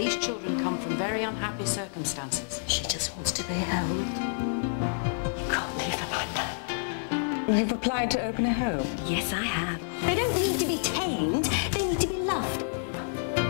These children come from very unhappy circumstances. She just wants to be held. You can't leave her like that. You've applied to open a home? Yes, I have. They don't need to be tamed, they need to be loved.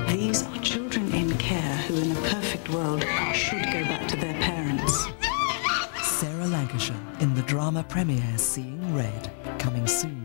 These are children in care who, in a perfect world, should go back to their parents. Sarah Lancashire in the drama premiere Seeing Red, coming soon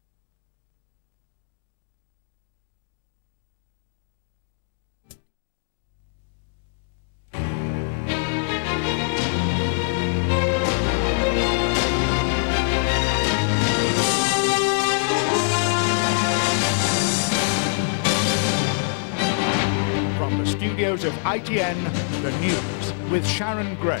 ITN, the news with Sharon Gray.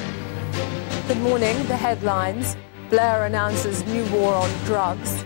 Good morning. The headlines. Blair announces new war on drugs.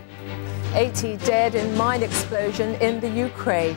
80 dead in mine explosion in the Ukraine.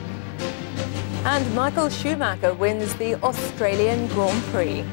And Michael Schumacher wins the Australian Grand Prix.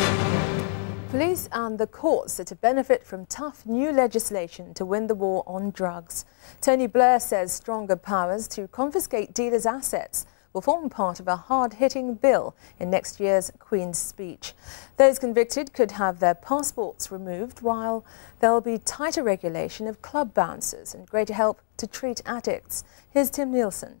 Police and the courts are to benefit from tough new legislation to win the war on drugs. Tony Blair says stronger powers to confiscate dealers' assets will form part of a hard-hitting bill in next year's Queen's speech. Those convicted could have their passports removed while there'll be tighter regulation of club bouncers and greater help to treat addicts. Here's Tim Nielsen.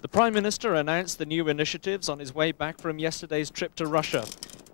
The Prime Minister announced the new initiatives on his way back from yesterday's trip to Russia.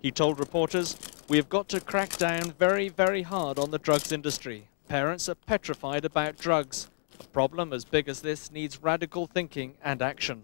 He told reporters, we have got to crack down very, very hard on the drugs industry. Parents are petrified about drugs. Problem as big as this needs radical thinking and action.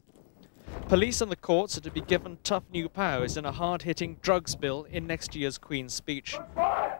Police and the courts are to be given tough new powers in a hard-hitting drugs bill in next year's Queen's speech.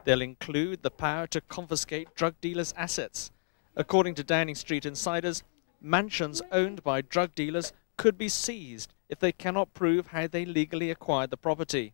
They'll include the power to confiscate drug dealers' assets. According to Downing Street insiders, mansions owned by drug dealers could be seized if they cannot prove how they legally acquired the property.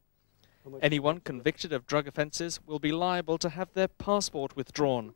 Anyone convicted of drug offences will be liable to have their passport withdrawn.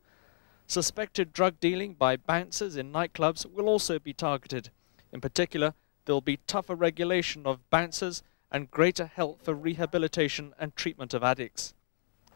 Suspected drug dealing by bouncers in nightclubs will also be targeted. In particular, there will be tougher regulation of bouncers and greater help for rehabilitation and treatment of addicts.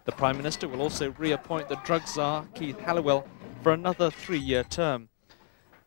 The Prime Minister will also reappoint the drug czar, Keith Hellawell, for another three-year term.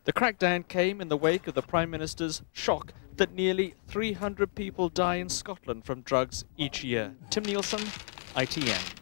The crackdown came in the wake of the Prime Minister's shock that nearly 300 people die in Scotland from drugs each year. Tim Nielsen, ITN.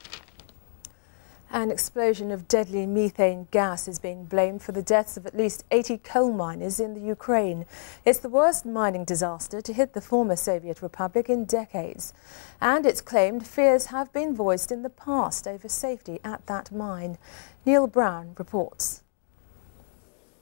An explosion of deadly methane gas is being blamed for the deaths of at least 80 coal miners in the Ukraine. It's the worst mining disaster to hit the former Soviet Republic in decades. And it's claimed fears have been voiced in the past over safety at that mine. Neil Brown reports.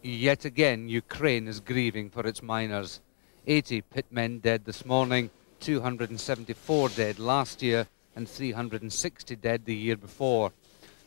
Yet again, Ukraine is grieving for its miners. 80 pitmen dead this morning, 274 dead last year, and 360 dead the year before.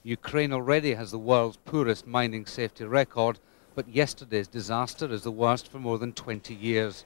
Ukraine already has the world's poorest mining safety record, but yesterday's disaster is the worst for more than 20 years.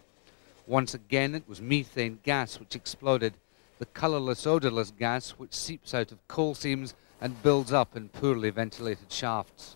Once again, it was methane gas which exploded, the colourless, odourless gas which seeps out of coal seams and builds up in poorly ventilated shafts.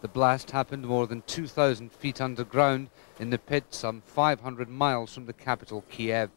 The blast happened more than 2,000 feet underground in the pit some 500 miles from the capital, Kiev.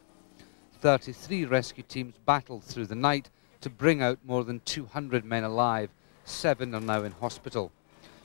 33 rescue teams battled through the night to bring out more than 200 men alive. Seven are now in hospital.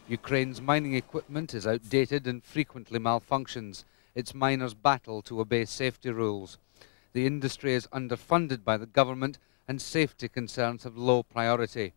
Ukraine's mining equipment is outdated and frequently malfunctions. Its miners battle to obey safety rules. The industry is underfunded by the government and safety concerns have low priority.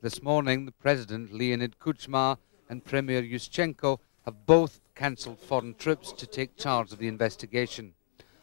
This morning, the President, Leonid Kuchma, and Premier Yushchenko have both cancelled foreign trips to take charge of the investigation.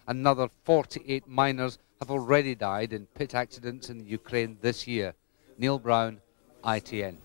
Another 48 miners have already died in pit accidents in Ukraine this year. Neil Brown, ITN.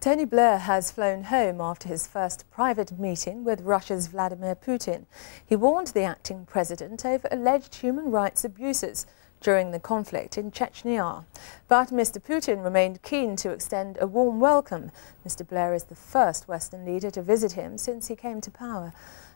Tony Blair has flown home after his first private meeting with Russia's Vladimir Putin. He warned the acting president over alleged human rights abuses during the conflict in Chechnya. But Mr. Putin remained keen to extend a warm welcome. Mr. Blair is the first Western leader to visit him since he came to power.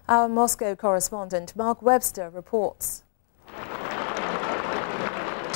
Our Moscow correspondent Mark Webster reports.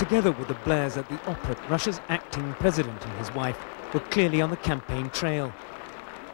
Together with the Blairs at the opera, Russia's acting president and his wife were clearly on the campaign trail.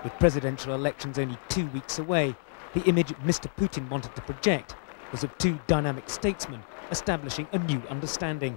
With presidential elections only two weeks away, the image Mr. Putin wanted to project was of two dynamic statesmen establishing a new understanding.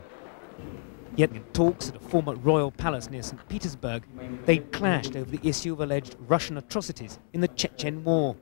Yet in talks at a former royal palace near St. Petersburg, they clashed over the issue of alleged Russian atrocities in the Chechen War.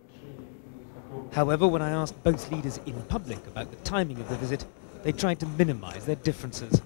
However, when I asked both leaders in public about the timing of the visit, they tried to minimize their differences.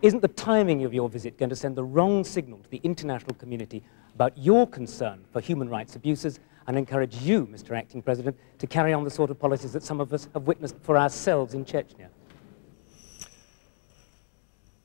Isn't the timing of your visit going to send the wrong signal to the international community about your concern for human rights abuses and encourage you, Mr. Acting President, to carry on the sort of policies that some of us have witnessed for ourselves in Chechnya?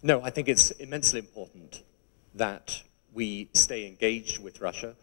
No, I think it's immensely important that we stay engaged with Russia.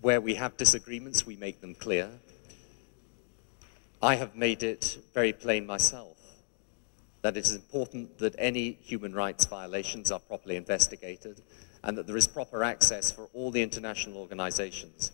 Where we have disagreements, we make them clear. I have made it very plain myself that it is important that any human rights violations are properly investigated and that there is proper access for all the international organizations.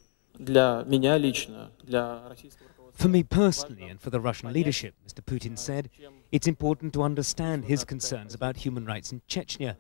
For me personally and for the Russian leadership, Mr. Putin said, it's important to understand his concerns about human rights in Chechnya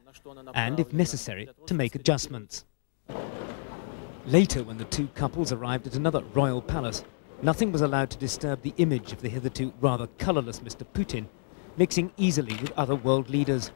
and, if necessary, to make adjustments. Later, when the two couples arrived at another royal palace, nothing was allowed to disturb the image of the hitherto rather colourless Mr. Putin, mixing easily with other world leaders.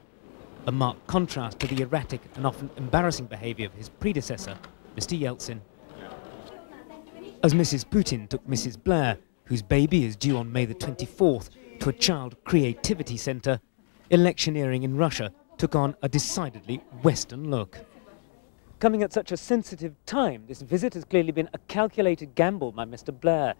A marked contrast to the erratic and often embarrassing behaviour of his predecessor, Mr. Yeltsin. As Mrs. Putin took Mrs. Blair, whose baby is due on May the 24th, to a child creativity centre, electioneering in Russia took on a decidedly Western look. Coming at such a sensitive time, this visit has clearly been a calculated gamble by Mr. Blair.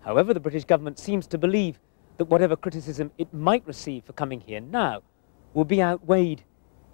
However, the British government seems to believe that whatever criticism it might receive for coming here now will be outweighed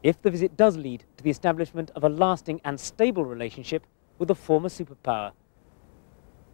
if the visit does lead to the establishment of a lasting and stable relationship with a former superpower.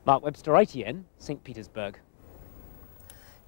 Mark Webster, ITN, St. Petersburg.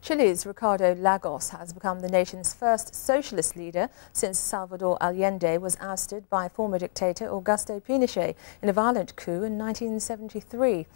Chile's Ricardo Lagos has become the nation's first socialist leader since Salvador Allende was ousted by former dictator Augusto Pinochet in a violent coup in 1973.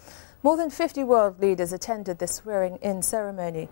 More than 50 world leaders attended the swearing-in ceremony.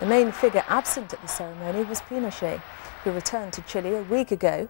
The main figure absent at the ceremony was Pinochet, who returned to Chile a week ago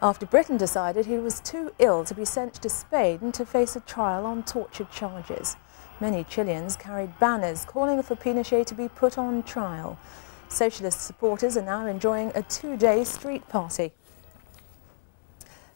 after Britain decided he was too ill to be sent to Spain to face a trial on torture charges. Many Chileans carried banners calling for Pinochet to be put on trial. Socialist supporters are now enjoying a two-day street party.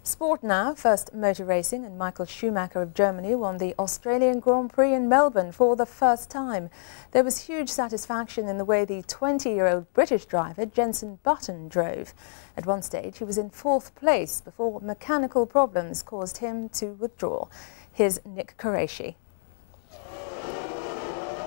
Sport now, first motor racing and Michael Schumacher of Germany won the Australian Grand Prix in Melbourne for the first time. There was huge satisfaction in the way the 20-year-old British driver Jenson Button drove. At one stage he was in fourth place before mechanical problems caused him to withdraw. Here's Nick Qureshi.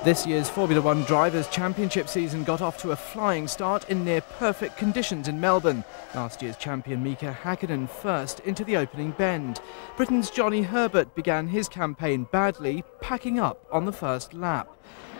This year's Formula One Drivers' Championship season got off to a flying start in near perfect conditions in Melbourne. Last year's champion Mika Hakkinen first into the opening bend. Britain's Johnny Herbert began his campaign badly, packing up on the first lap.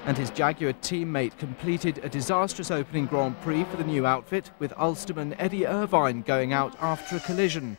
And his Jaguar teammate completed a disastrous opening Grand Prix for the new outfit, with Ulsterman Eddie Irvine going out after a collision.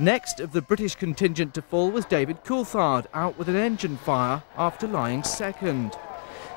Next of the British contingent to fall was David Coulthard, out with an engine fire after lying second.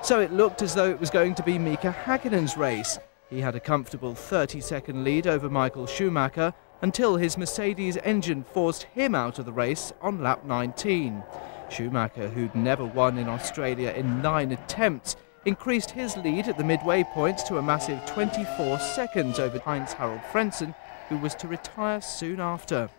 So it looked as though it was going to be Mika Hakkinen's race. He had a comfortable 30-second lead over Michael Schumacher until his Mercedes engine forced him out of the race on lap 19. Schumacher, who'd never won in Australia in nine attempts, increased his lead at the midway point to a massive 24 seconds over Heinz Harald Frentzen, who was to retire soon after.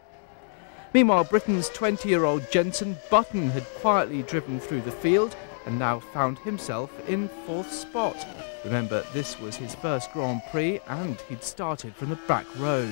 Meanwhile, Britain's 20-year-old Jenson Button had quietly driven through the field and now found himself in fourth spot. Remember, this was his first Grand Prix and he'd started from the back row.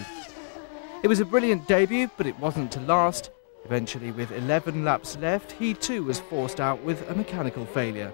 It was a brilliant debut, but it wasn't to last. Eventually, with 11 laps left, he too was forced out with a mechanical failure.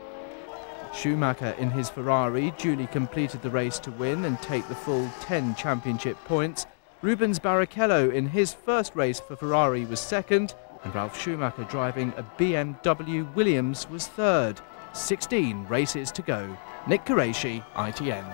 Schumacher in his Ferrari duly completed the race to win and take the full 10 championship points. Rubens Barrichello in his first race for Ferrari was second, and Ralf Schumacher driving a BMW Williams was third. 16 races to go. Nick Qureshi, ITN.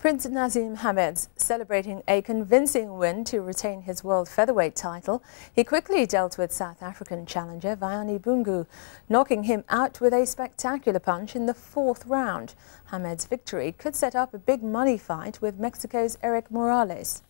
Prince Naseem Hamed's celebrating a convincing win to retain his world featherweight title. He quickly dealt with South African challenger Vuyani Bungu, knocking him out with a spectacular punch in the fourth round. Hamed's victory could set up a big money fight with Mexico's Erik Morales.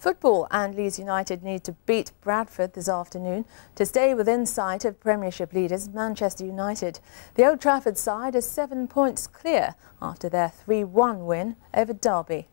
Football and Leeds United need to beat Bradford this afternoon to stay within sight of Premiership leaders Manchester United. The Old Trafford side is seven points clear after their 3-1 win over Derby.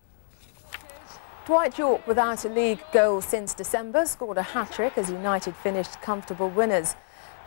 Dwight Yorke, without a league goal since December, scored a hat-trick as United finished comfortable winners.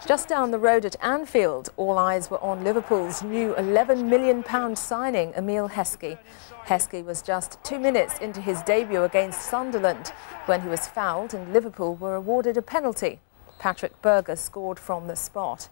Just down the road at Anfield, all eyes were on Liverpool's new £11 million signing, Emile Heskey. Heskey was just two minutes into his debut against Sunderland when he was fouled and Liverpool were awarded a penalty. Patrik Berger scored from the spot.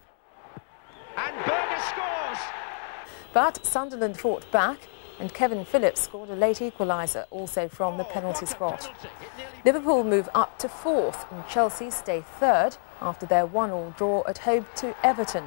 And Berger scores! But Sunderland fought back and Kevin Phillips scored a late equaliser, also from the penalty spot. Liverpool move up to fourth and Chelsea stay third after their one-all draw at home to Everton.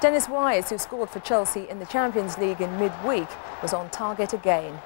Dennis Wise, who scored for Chelsea in the Champions League in midweek, was on target again.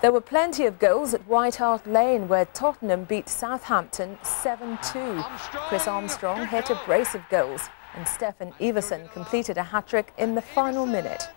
There were plenty of goals at White Hart Lane, where Tottenham beat Southampton 7-2. Chris Armstrong hit a brace of goals, and Steffen Iversen completed a hat-trick in the final minute.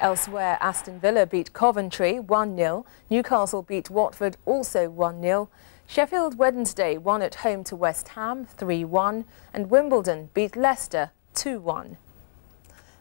Elsewhere, Aston Villa beat Coventry 1-0. Newcastle beat Watford also 1-0. Sheffield Wednesday won at home to West Ham 3-1 and Wimbledon beat Leicester 2-1.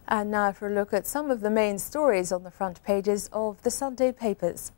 And now for a look at some of the main stories on the front pages of the Sunday papers.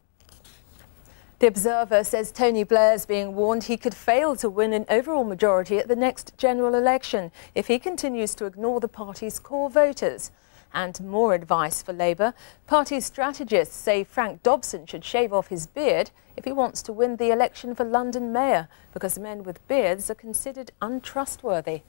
The Observer says Tony Blair is being warned he could fail to win an overall majority at the next general election if he continues to ignore the party's core voters. And more advice for Labour. Party strategists say Frank Dobson should shave off his beard if he wants to win the election for London Mayor, because men with beards are considered untrustworthy.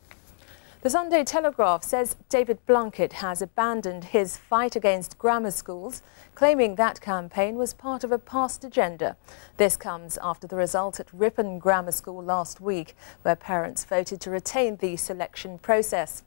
The Sunday Telegraph says David Blunkett has abandoned his fight against grammar schools, claiming that campaign was part of a past agenda. This comes after the result at Ripon Grammar School last week, where parents voted to retain the selection process.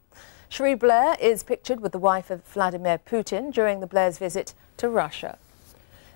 Cherie Blair is pictured with the wife of Vladimir Putin during the Blairs' visit to Russia.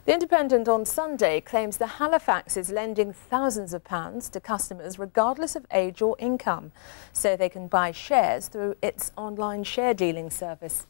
The Independent on Sunday claims the Halifax is lending thousands of pounds to customers regardless of age or income, so they can buy shares through its online share dealing service.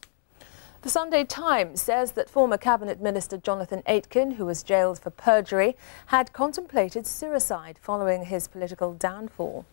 The Sunday Times says that former Cabinet Minister Jonathan Aitken, who was jailed for perjury, had contemplated suicide following his political downfall.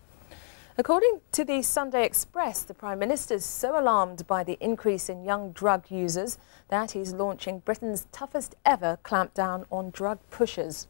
According to the Sunday Express, the Prime Minister is so alarmed by the increase in young drug users that he's launching Britain's toughest ever clampdown on drug pushers.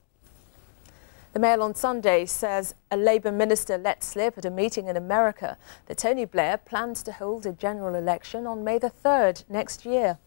The Mail on Sunday says a Labour minister let slip at a meeting in America that Tony Blair plans to hold a general election on May the 3rd next year.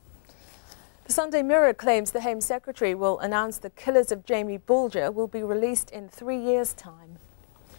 The Sunday Mirror claims the Home Secretary will announce the killers of Jamie Bulger will be released in three years' time.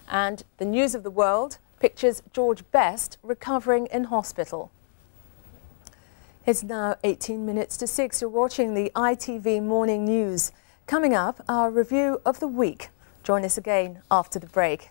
And the News of the World pictures George Best recovering in hospital. It's now 18 minutes to 6. You're watching the ITV Morning News. Coming up, our review of the week. Join us again after the break.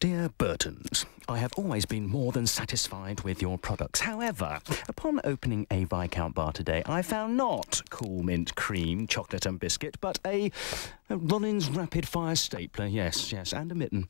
Dear Burtons, I have always been more than satisfied with your products. However, upon opening a Viscount bar today, I found not cool mint cream, chocolate and biscuit, but a, a Rollins rapid fire stapler, yes, yes, and a mitten.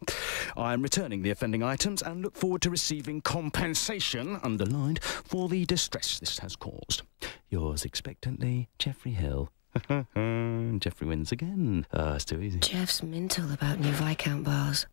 I am returning the offending items and look forward to receiving compensation, underlined, for the distress this has caused. Yours expectantly, Geoffrey Hill. Geoffrey wins again. Ah, it's too easy. Jeff's mental about new Viscount bars.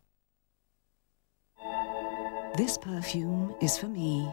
This perfume is for me.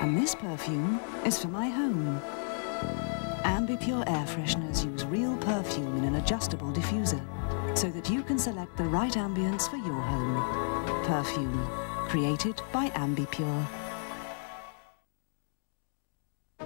And this perfume is for my home. Ambi Pur air fresheners use real perfume in an adjustable diffuser so that you can select the right ambience for your home. Perfume, created by Ambi Pur.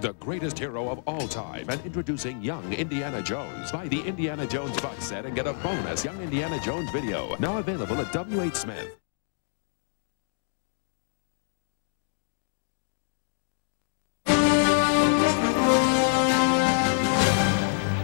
The greatest hero of all time and introducing young Indiana Jones. Buy the Indiana Jones box set and get a bonus young Indiana Jones video. Now available at W.H. Smith.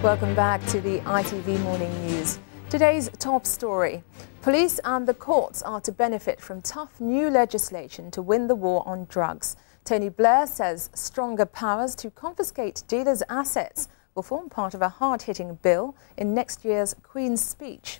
Welcome back to the ITV Morning News. Today's top story. Police and the courts are to benefit from tough new legislation to win the war on drugs. Tony Blair says stronger powers to confiscate dealers' assets will form part of a hard-hitting bill in next year's Queen's speech.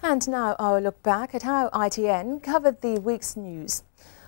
And now our look back at how ITN covered the week's news.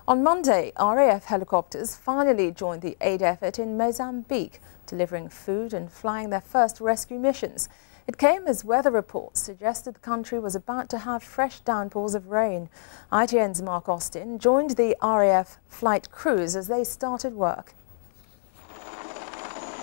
On Monday, RAF helicopters finally joined the aid effort in Mozambique delivering food and flying their first rescue missions. It came as weather reports suggested the country was about to have fresh downpours of rain. ITN's Mark Austin joined the RAF flight crews as they started work.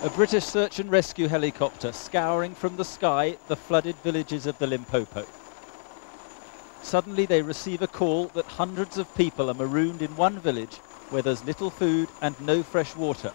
A British search and rescue helicopter scouring from the sky the flooded villages of the Limpopo. Suddenly they receive a call that hundreds of people are marooned in one village where there's little food and no fresh water.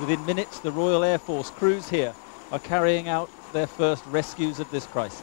Within minutes, the Royal Air Force crews here are carrying out their first rescues of this crisis.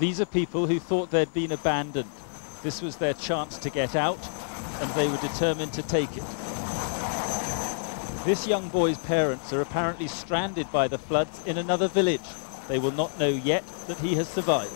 These are people who thought they'd been abandoned. This was their chance to get out, and they were determined to take it. This young boy's parents are apparently stranded by the floods in another village. They will not know yet that he has survived.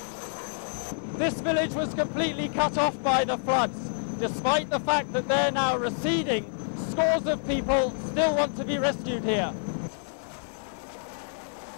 This village was completely cut off by the floods. Despite the fact that they're now receding, scores of people still want to be rescued here.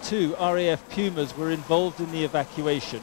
Two RAF Pumas were involved in the evacuation,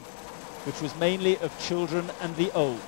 which was mainly of children and the old.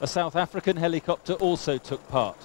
A South African helicopter also took part,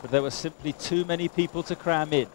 but there were simply too many people to cram in.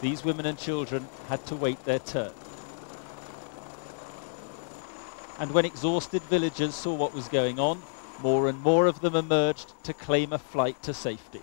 These women and children had to wait their turn. And when exhausted villagers saw what was going on, more and more of them emerged to claim a flight to safety.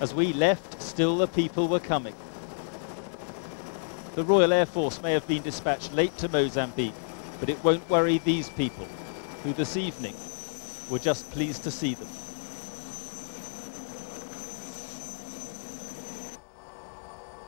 As we left, still the people were coming. The Royal Air Force may have been dispatched late to Mozambique, but it won't worry these people, who this evening were just pleased to see them.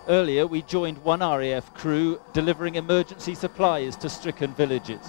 Earlier, we joined one RAF crew delivering emergency supplies to stricken villages.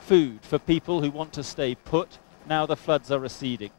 Food for people who want to stay put now the floods are receding.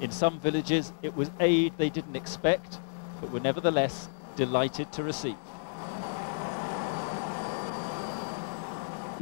In some villages, it was aid they didn't expect, but were nevertheless delighted to receive.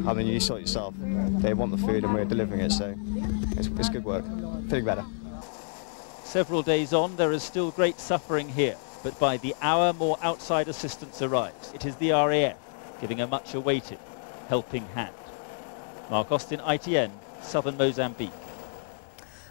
I mean, you saw it yourself. They want the food and we're delivering it, so it's, it's good work. Feeling better. Several days on, there is still great suffering here but by the hour more outside assistance arrives. It is the RAF giving a much awaited helping hand. Mark Austin, ITN, southern Mozambique.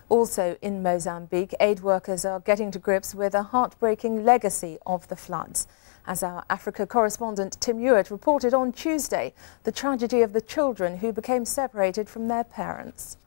Also in Mozambique, aid workers are getting to grips with a heartbreaking legacy of the floods. As our Africa correspondent Tim Ewart reported on Tuesday, the tragedy of the children who became separated from their parents.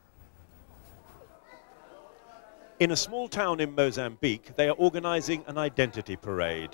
In a small town in Mozambique, they are organising an identity parade.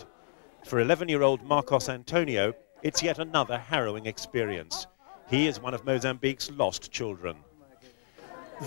For 11-year-old Marcos Antonio, it's yet another harrowing experience. He is one of Mozambique's lost children.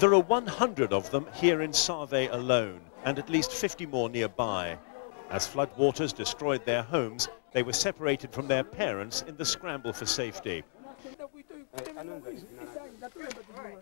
There are 100 of them here in Save alone, and at least 50 more nearby. As floodwaters destroyed their homes, they were separated from their parents in the scramble for safety.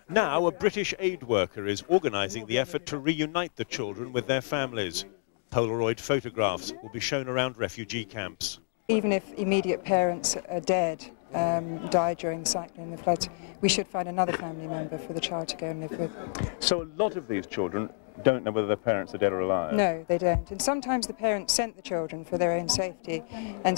Now, a British aid worker is organising the effort to reunite the children with their families. Polaroid photographs will be shown around refugee camps. Even if immediate parents are dead, um, died during the cyclone, the floods, we should find another family member for the child to go and live with. So a lot of these children don't know whether their parents are dead or alive? No, they don't. And sometimes the parents sent the children for their own safety, and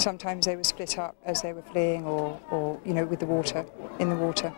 sometimes they were split up as they were fleeing or, or you know, with the water, in the water.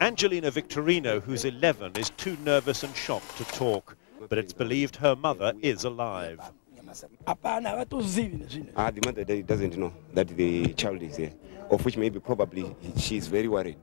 Angelina Victorino, who's 11, is too nervous and shocked to talk, but it's believed her mother is alive. Ah, the mother doesn't know that the child is here, of which maybe probably she's very worried.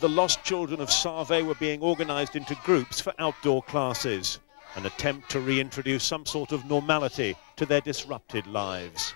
The lost children of Save were being organised into groups for outdoor classes, an attempt to reintroduce some sort of normality to their disrupted lives.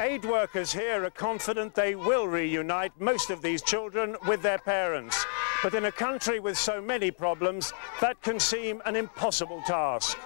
Aid workers here are confident they will reunite most of these children with their parents. But in a country with so many problems, that can seem an impossible task.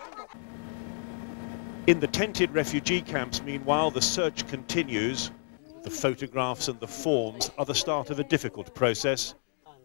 In the tented refugee camps, meanwhile, the search continues. The photographs and the forms are the start of a difficult process.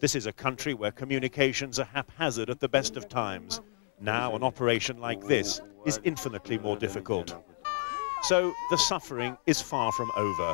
This is a country where communications are haphazard at the best of times. Now, an operation like this is infinitely more difficult. So the suffering is far from over.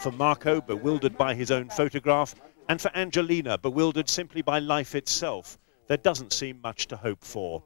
For Marco, bewildered by his own photograph, and for Angelina, bewildered simply by life itself, there doesn't seem much to hope for.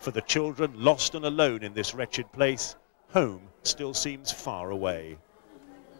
For the children lost and alone in this wretched place, home still seems far away.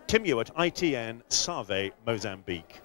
Tim Ewart, ITN, Save, Mozambique.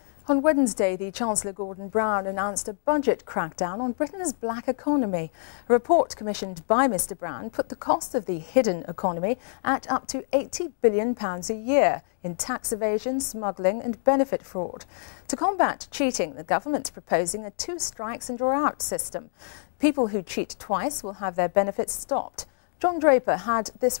On Wednesday, the Chancellor Gordon Brown announced a budget crackdown on Britain's black economy. A report commissioned by Mr Brown put the cost of the hidden economy at up to £80 billion a year in tax evasion, smuggling and benefit fraud. To combat cheating, the government's proposing a two strikes and you're out system. People who cheat twice will have their benefits stopped. John Draper had this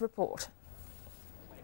report.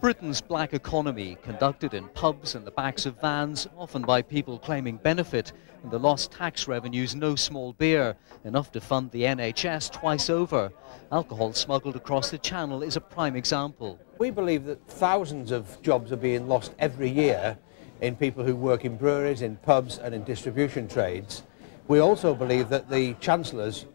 Britain's black economy, conducted in pubs and the backs of vans, often by people claiming benefit, and the lost tax revenues no small beer, enough to fund the NHS twice over. Alcohol smuggled across the channel is a prime example. We believe that thousands of jobs are being lost every year in people who work in breweries, in pubs and in distribution trades. We also believe that the Chancellor's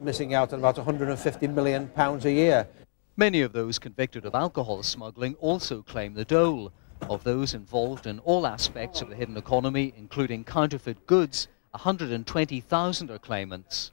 missing out on about £150 million a year. Many of those convicted of alcohol smuggling also claim the dole. Of those involved in all aspects of the hidden economy, including counterfeit goods, 120,000 are claimants.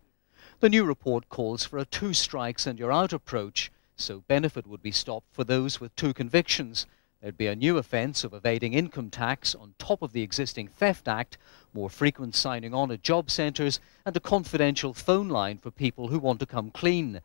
The new report calls for a two strikes and you're out approach, so benefit would be stopped for those with two convictions. There'd be a new offence of evading income tax on top of the existing Theft Act, more frequent signing on at job centres, and a confidential phone line for people who want to come clean.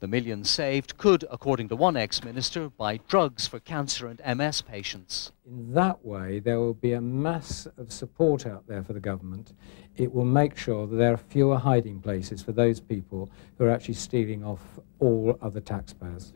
The millions saved could, according to one ex-minister, buy drugs for cancer and MS patients. In that way, there will be a mass of support out there for the government. It will make sure that there are fewer hiding places for those people who are actually stealing off all other taxpayers.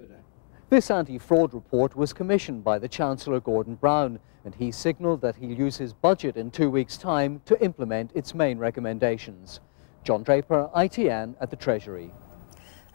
This anti-fraud report was commissioned by the Chancellor Gordon Brown, and he signalled that he'll use his budget in two weeks' time to implement its main recommendations. John Draper, ITN at the Treasury.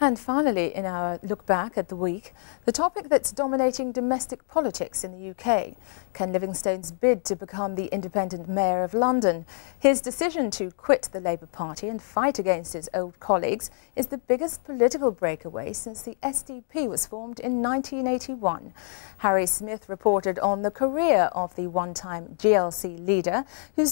And finally, in our look back at the week, the topic that's dominating domestic politics in the UK, Ken Livingstone's bid to become the independent mayor of London. His decision to quit the Labour Party and fight against his old colleagues is the biggest political breakaway since the SDP was formed in 1981. Harry Smith reported on the career of the one-time GLC leader who's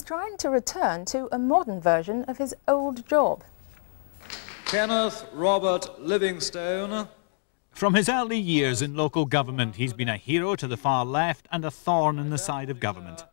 trying to return to a modern version of his old job. Kenneth Robert Livingstone. From his early years in local government, he's been a hero to the far left and a thorn in the side of government.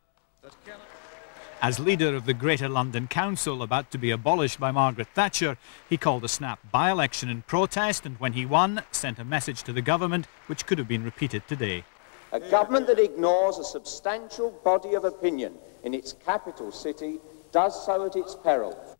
As leader of the Greater London Council, about to be abolished by Margaret Thatcher, he called a snap by-election in protest and when he won, sent a message to the government which could have been repeated today. A government that ignores a substantial body of opinion in its capital city does so at its peril.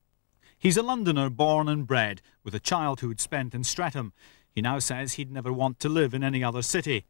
He's a Londoner born and bred, with a childhood spent in Streatham. He now says he'd never want to live in any other city.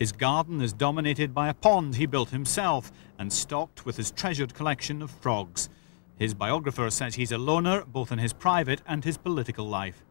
His garden is dominated by a pond he built himself and stocked with his treasured collection of frogs. His biographer says he's a loner both in his private and his political life.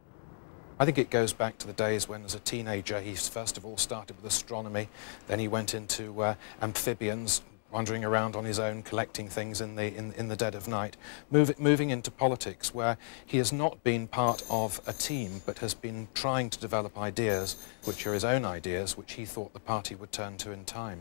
I think it goes back to the days when, as a teenager, he first of all started with astronomy, then he went into uh, amphibians, wandering around on his own, collecting things in the, in, in the dead of night, Move, moving into politics where he has not been part of a team but has been trying to develop ideas which are his own ideas, which he thought the party would turn to in time.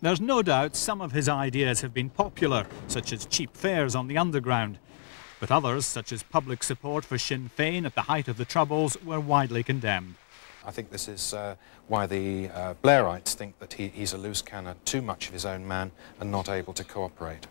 There's no doubt some of his ideas have been popular, such as cheap fares on the underground. But others, such as public support for Sinn Féin at the height of the Troubles, were widely condemned. I think this is uh, why the uh, Blairites think that he, he's a loose cannon, too much of his own man and not able to cooperate.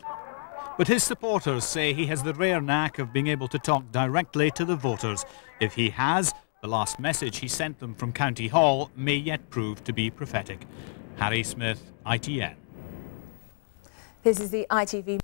But his supporters say he has the rare knack of being able to talk directly to the voters. If he has, the last message he sent them from County Hall may yet prove to be prophetic. Harry Smith, ITN. This is the ITV